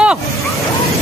ও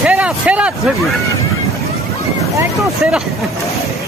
সেরা সেরা। ছবি একদম সেরা।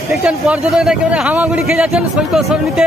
দেখছেন পর্যটকরা একেবারে হামাগুড়ি খেয়ে যাচ্ছেন, সৈকত সরণিতে।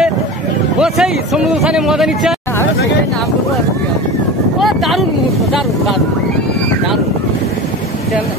বসেই সমুদ্র স্থানে মজা নিচ্ছে। ও, দারুণ মুহূর্ত, দারুণ দারুণ দারুণ।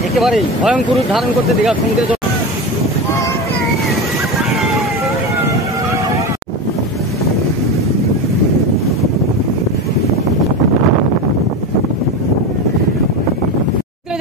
একেবারেই ভয়ঙ্কর ধারণ করতে দীঘার সমুদ্রে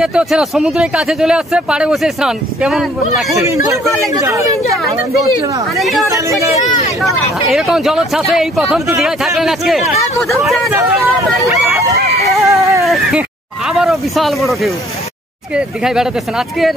যেতে হচ্ছে না সমুদ্রের কাছে চলে আসছে পাড়ে বসে স্নান। কেমন লাগছে? এরকম জলোচ্ছ্বাসে এই প্রথম কি দীঘায় থাকলেন আজকে? আবারও বিশাল বড় ঢেউ। আজকে দীঘায় বেড়াতেছেন। আজকের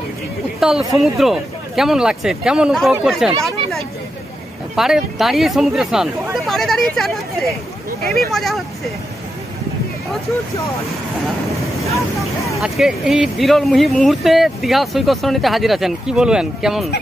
উত্তাল সমুদ্র কেমন লাগছে? কেমন উপভোগ করছেন? পাড়ে দাঁড়িয়ে সমুদ্রে স্নান। পাড়ে দাঁড়িয়ে চান হচ্ছে। মজা হচ্ছে। প্রচুর জল। আজকে এই বিরল মুহি- মুহূর্তে দীঘা সৈকত শ্রেণীতে হাজির আছেন। কি বলবেন? কেমন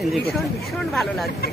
এনজয় করছেন? ভীষণ ভালো লাগছে।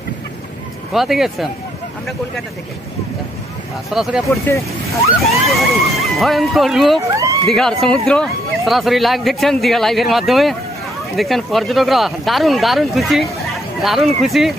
কোথা থেকে এসছেন? আমরা কলকাতা থেকে। সরাসরি পড়ছে ভয়ঙ্কর রূপ দীঘার সমুদ্র। সরাসরি লাইভ দেখছেন দীঘা লাইভের মাধ্যমে। দেখছেন পর্যটকরা দারুণ দারুণ খুশি। দারুণ খুশি।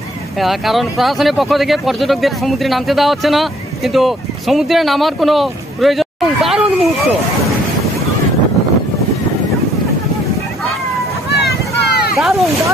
কারণ প্রশাসনের পক্ষ থেকে পর্যটকদের সমুদ্রে নামতে দেওয়া হচ্ছে না। কিন্তু সমুদ্রে নামার কোনো প্রয়োজন দারুণ মুহূর্ত।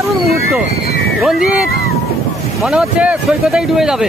দারুণ মুহূর্ত। রঞ্জিত মনে হচ্ছে সৈকতেই ডুবে যাবে।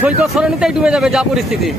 সৈকত সরণিতেই ডুবে যাবে যা পরিস্থিতি।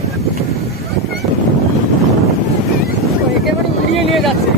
একেবারে উড়িয়ে নিয়ে যাচ্ছে।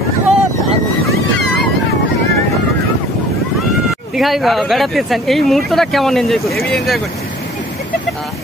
দীঘায় বেড়াতে এসছেন। এই মুহূর্তটা কেমন এনজয় করছি।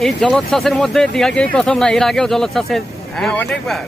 এই জলোচ্ছ্বাসের মধ্যে দীঘাকে প্রথম না এর আগেও জলোচ্ছ্বাসের হ্যাঁ, অনেকবার।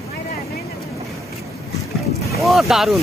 ও দারুণ।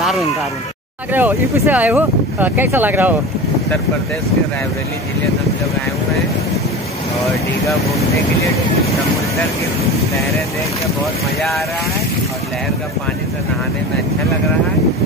দারুণ দারুণ। लग रहे हो यूपी से आए हो अ, कैसा लग रहा हो उत्तर प्रदेश के रायबरेली जिले से हम लोग आए हुए हैं और दीघा घूमने के लिए समुद्र की लहरें देख के बहुत मज़ा आ रहा है और लहर का पानी से नहाने में अच्छा लग रहा है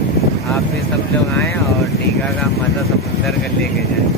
आप भी सब लोग आएँ और दीघा का मज़ा समुद्र का लेके जाएँ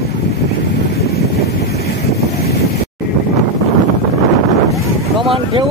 সমান ঢেউ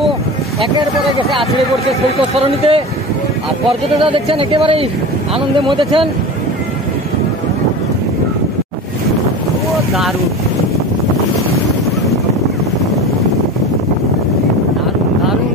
একের পরে গেছে আছড়ে পড়ছে সৈকত সরণিতে আর পর্যটকরা দেখছেন একেবারেই আনন্দে মতেছেন। ও দারুণ দারুণ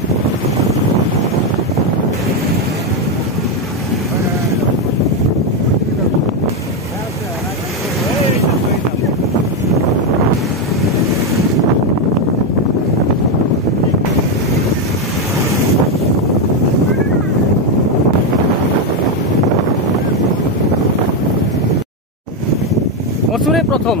বছরে প্রথম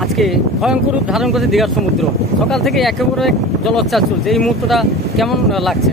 আজকে ভয়ঙ্কর রূপ ধারণ করেছে দীঘার সমুদ্র। সকাল থেকে একেবারে জলোচ্ছ্বাস চলছে। এই মুহূর্তটা কেমন লাগছে?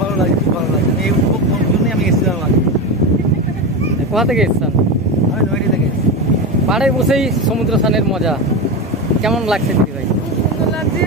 ভালো লাগে খুব ভালো লাগে এই উপভোগ জন্যই আমি এসেছিলাম আগে। কোথা থেকে এসছেন? আমি নয়ডা থেকে এসেছি। পাড়ে বসেই সমুদ্র স্নানের মজা। কেমন লাগছে দিদি ভাই? সুন্দর লাগছে।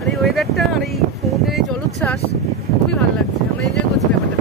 আর এই ওয়েদারটা আর এই সমুদ্রের জলোচ্ছ্বাস খুবই ভালো লাগছে আমরা এনজয় করছি ব্যাপারটা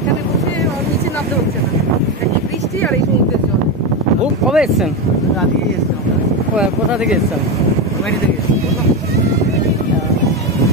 এখানে বসে আর নিচে নামতে হচ্ছে না এই বৃষ্টি আর এই সমুদ্রের জল ও কবে এসছেন আমি আজকেই এসেছিলাম কো- কোথা থেকে এসছেন? থেকে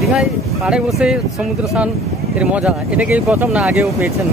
দীঘায় পাড়ে বসে সমুদ্র স্নান এর মজা এটাকে এই প্রথম না আগেও পেয়েছেন?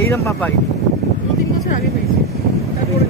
এইরকম পা পাই দু তিন বছর আগে পেয়েছি। তারপরে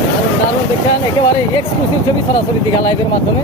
দারুণ দারুণ দেখছেন। একেবারে এক্সক্লুসিভ ছবি সরাসরি দীঘা লাইভের মাধ্যমে।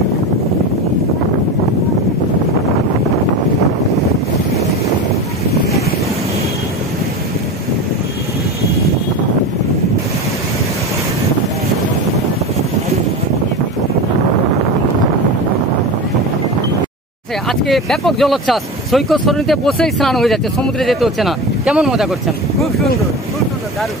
আজকে ব্যাপক জলোচ্ছ্বাস। সৈকত সরণিতে বসেই স্নান হয়ে যাচ্ছে সমুদ্রে যেতে হচ্ছে না। কেমন মজা করছেন? খুব সুন্দর খুব সুন্দর দারুণ।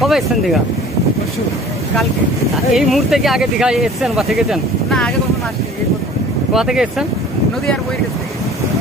কবে এসছেন দীঘা? কালকে। এই মুহূর্তে কি আগে দীঘায় এসছেন বা থেকেছেন? না আগে কখন আসছি কোথা থেকে এসছেন? নদী আর বইয়ের কাছ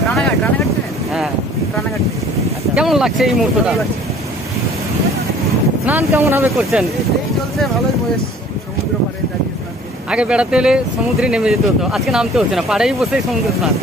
রানাঘাট রানাঘাট হ্যাঁ। রানাঘাট কেমন লাগছে এই মুহূর্তটা? স্নান কেমন ভাবে করছেন? এই চলছে ভালোই বয়স। সমুদ্র পাড়ে দাঁড়িয়ে। আগে বেড়াতে এলে সমুদ্রে নেমে যেতে হতো। আজকে নামতে হচ্ছে না, পাড়েই বসেই সমুদ্র স্নান।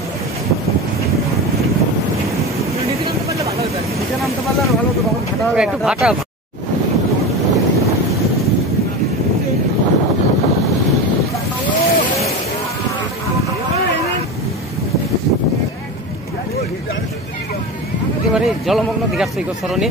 একেবারে জলমগ্ন দীঘার সৈকত সরণি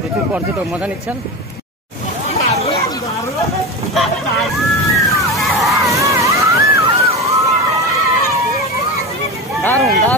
প্রচুর পর্যটক মজা নিচ্ছেন।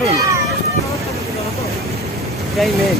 দারুণ দারুণ এটাই মেন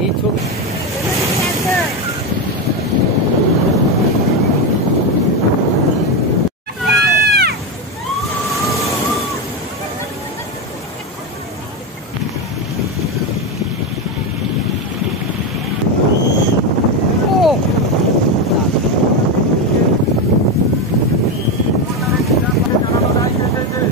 এই ছবি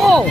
ও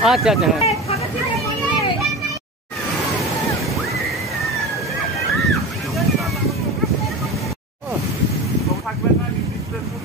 ও আচ্ছা আচ্ছা হ্যাঁ।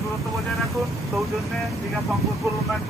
দূরত্ব বজায় রাখুন, সৌজন্যে দীঘা সংকল্প উন্নয়ন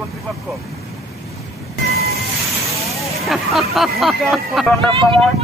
সময়,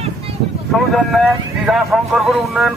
সৌজন্যে দীঘা শঙ্করপুর উন্নয়ন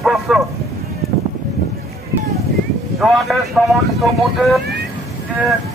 সমুদ্রে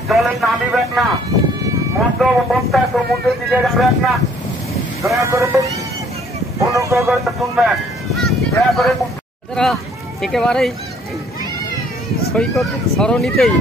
জলে নামিবেন না একেবারেই সৈকত সরণিতেই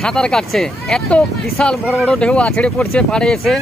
সাঁতার কাটছে। এত বিশাল বড় বড় ঢেউ আছড়ে পড়ছে পাড়ে এসে।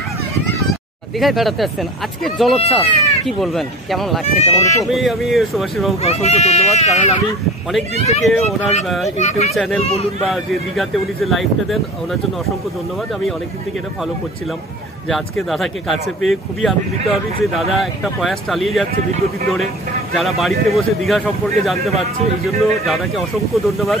দীঘায় বেড়াতে আসছেন। আজকে জলোচ্ছ্বাস। কি বলবেন? কেমন লাগছে? কেমন আমি আমি সুভাষী বাবুকে অসংখ্য ধন্যবাদ কারণ আমি অনেক দিন থেকে ওনার ইউটিউব চ্যানেল বলুন বা যে দীঘাতে উনি যে লাইভটা দেন ওনার জন্য অসংখ্য ধন্যবাদ। আমি অনেক দিন থেকে এটা ফলো করছিলাম যে আজকে দাদাকে কাছে পেয়ে খুবই আনন্দিত আমি যে দাদা একটা প্রয়াস চালিয়ে যাচ্ছে দীর্ঘদিন ধরে। যারা বাড়িতে বসে দীঘা সম্পর্কে জানতে পারছে এই জন্য দাদাকে অসংখ্য ধন্যবাদ।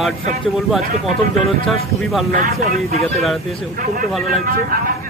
আর সবচেয়ে বলব আজকে প্রথম জলোচ্ছ্বাস খুবই ভালো লাগছে। আমি দীঘাতে বেড়াতে এসে অত্যন্ত ভালো লাগছে।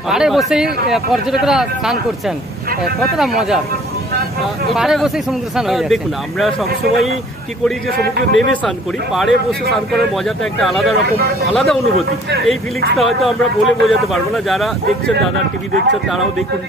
পাড়ে বসেই পর্যটকরা স্নান করছেন। কতটা মজা। পাড়ে বসেই সমুদ্র স্নান হয়ে দেখুন আমরা সবসময় কি করি যে সমুদ্রে নেমে স্নান করি। পাড়ে বসে স্নান করার মজাটা একটা আলাদা রকম আলাদা অনুভূতি। এই ফিলিংসটা হয়তো আমরা বলে বোঝাতে পারব না। যারা দেখছেন দাদা টিভি দেখছেন তারাও দেখুন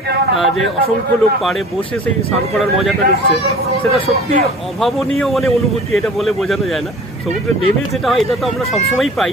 যে অসংখ্য লোক পাড়ে বসে সেই স্নান করার মজাটা নিচ্ছে। সেটা সত্যি অভাবনীয় মানে অনুভূতি এটা বলে বোঝানো যায় না। সমুদ্রে নেমে যেটা হয় এটা তো আমরা সবসময়ই পাই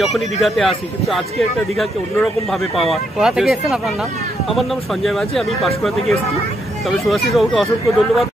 যখনই দীঘাতে আসি। কিন্তু আজকে একটা দীঘাকে অন্যরকম ভাবে পাওয়া কোথা থেকে এসছেন আপনার নাম? আমার নাম সঞ্জয় মাঝি আমি পাঁশকুড়া থেকে এসেছি। তবে সুভাষিস বাবুকে অসংখ্য ধন্যবাদ।